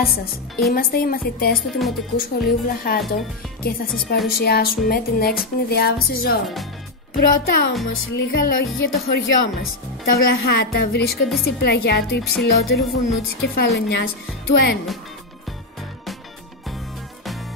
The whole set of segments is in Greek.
Γεια σας, είμαστε οι μαθητές του Δημοτικού Σχολείου Βλαχάτων και θα σας παρουσιάσουμε την έξυπνη διάβαση ζώων. Πρώτα όμως, λίγα λόγια για το χωριό μας. Τα Βλαχάτα βρίσκονται στην πλαγιά του υψηλότερου βουνού της Κεφαλονιάς του Ένου.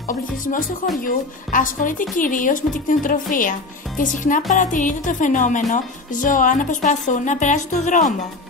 Ο πληθυσμός του χωριού ασχολείται κυρίως με την κτηνοτροφία και συχνά παρατηρείται το φαινόμενο ζώα να προσπαθούν να περάσουν το δρόμο.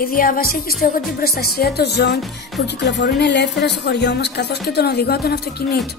Η διάβαση έχει στόχο την προστασία των ζώων που κυκλοφορούν ελεύθερα στο χωριό μας καθώς και των οδηγών των αυτοκινήτων.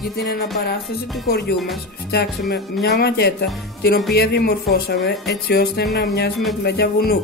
Για την αναπαράσταση του χωριού μας φτιάξαμε μια μακέτα την οποία διαμορφώσαμε έτσι ώστε να μοιάζει με πλαγιά βουνού.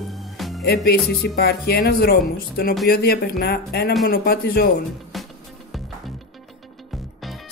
Επίσης υπάρχει ένας δρόμος τον οποίο διαπερνά ένα μονοπάτι ζώων.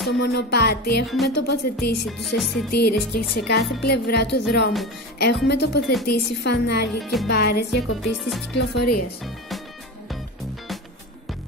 Στο μονοπάτι έχουμε τοποθετήσει τους αισθητήρες και σε κάθε πλευρά του δρόμου έχουμε τοποθετήσει φανάρια και μπάρες διακοπής της κυκλοφορίας.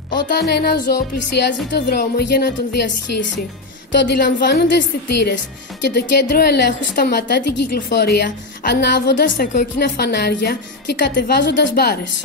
Όταν ένα ζώο πλησιάζει το δρόμο για να τον διασχίσει, το αντιλαμβάνονται αισθητήρες και το κέντρο ελέγχου σταματά την κυκλοφορία ανάβοντας τα κόκκινα φανάρια και κατεβάζοντας μπάρες.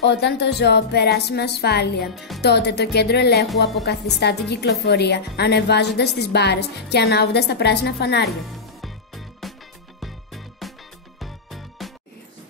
Όταν το ζώο περάσει με ασφάλεια, τότε το κέντρο ελέγχου αποκαθιστά την κυκλοφορία ανεβάζοντας τις μπάρες και ανάβοντας τα πράσινα φανάρια.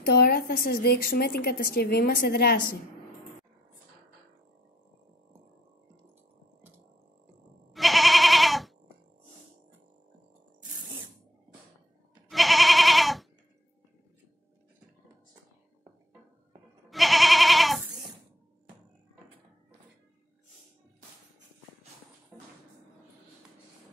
Τώρα θα σας δείξουμε την κατασκευή μας σε δράση.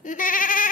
Nah.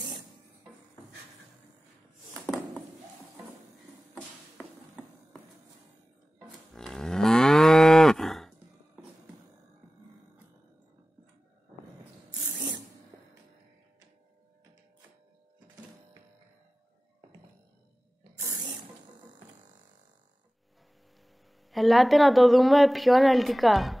Ελάτε να το δούμε πιο αναλυτικά.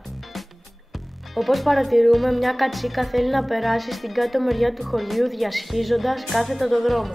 Όπως παρατηρούμε, μια κατσίκα θέλει να περάσει στην κάτω μεριά του χωριού διασχίζοντας κάθετα το δρόμο.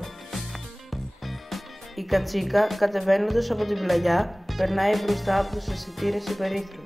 Η κατσίκα κατεβαίνοντας από την πλαγιά περνάει μπροστά από τους αισθητήρες υπερήθρων.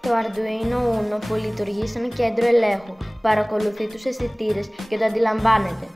Το Arduino Uno που λειτουργεί σαν κέντρο ελέγχου παρακολουθεί τους αισθητήρε και το αντιλαμβάνεται.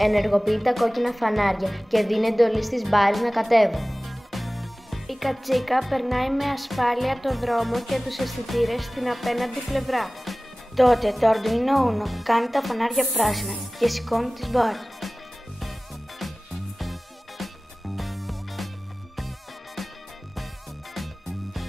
Ενεργοποιεί τα κόκκινα φανάρια και δίνει εντολή στις μπάρες να κατέβουν. Η κατσίκα περνάει με ασφάλεια το δρόμο και τους αισθητήρες στην απέναντι πλευρά. Τότε το Arduino Uno κάνει τα φανάρια πράσινα και σηκώνει τις μπάρες.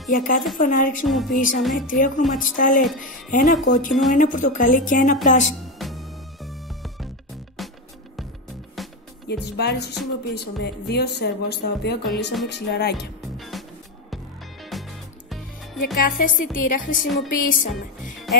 Για κάθε φανάρι χρησιμοποιήσαμε τρία χρωματιστά LED, ένα κόκκινο, ένα πορτοκαλί και ένα πράσινο. Για τις μπάρες χρησιμοποιήσαμε δύο σερβος στα οποία κολλήσαμε ξυλαράκια. Για κάθε αισθητήρα χρησιμοποιήσαμε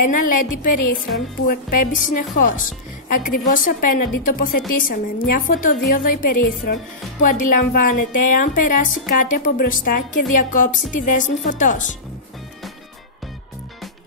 ένα LED υπερήθρων που εκπέμπει συνεχώς. Ακριβώς απέναντι τοποθετήσαμε μια φωτοδίωδο υπερήθρων που αντιλαμβάνεται εάν περάσει κάτι από μπροστά και διακόψει τη δέσμη φωτός.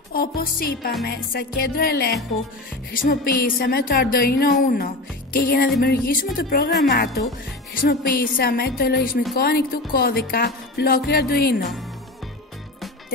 Όπως είπαμε, στα κέντρο ελέγχου χρησιμοποιήσαμε το Arduino Uno και για να δημιουργήσουμε το πρόγραμμά του χρησιμοποιήσαμε το λογισμικό ανοιχτού κώδικα Blockly Arduino.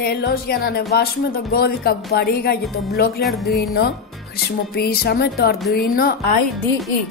Τέλος, για να ανεβάσουμε τον κώδικα που παρήγαγε το Blockly Arduino, χρησιμοποιήσαμε το Arduino IDE.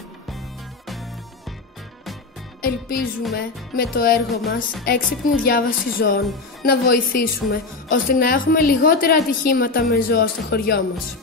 Ελπίζουμε με το έργο μας έξυπνη διάβαση ζώων να βοηθήσουμε ώστε να έχουμε λιγότερα ατυχήματα με ζώα στο χωριό μας.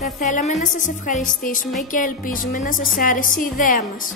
Θα θέλαμε να σας ευχαριστήσουμε και ελπίζουμε να σας άρεσε η ιδέα μας.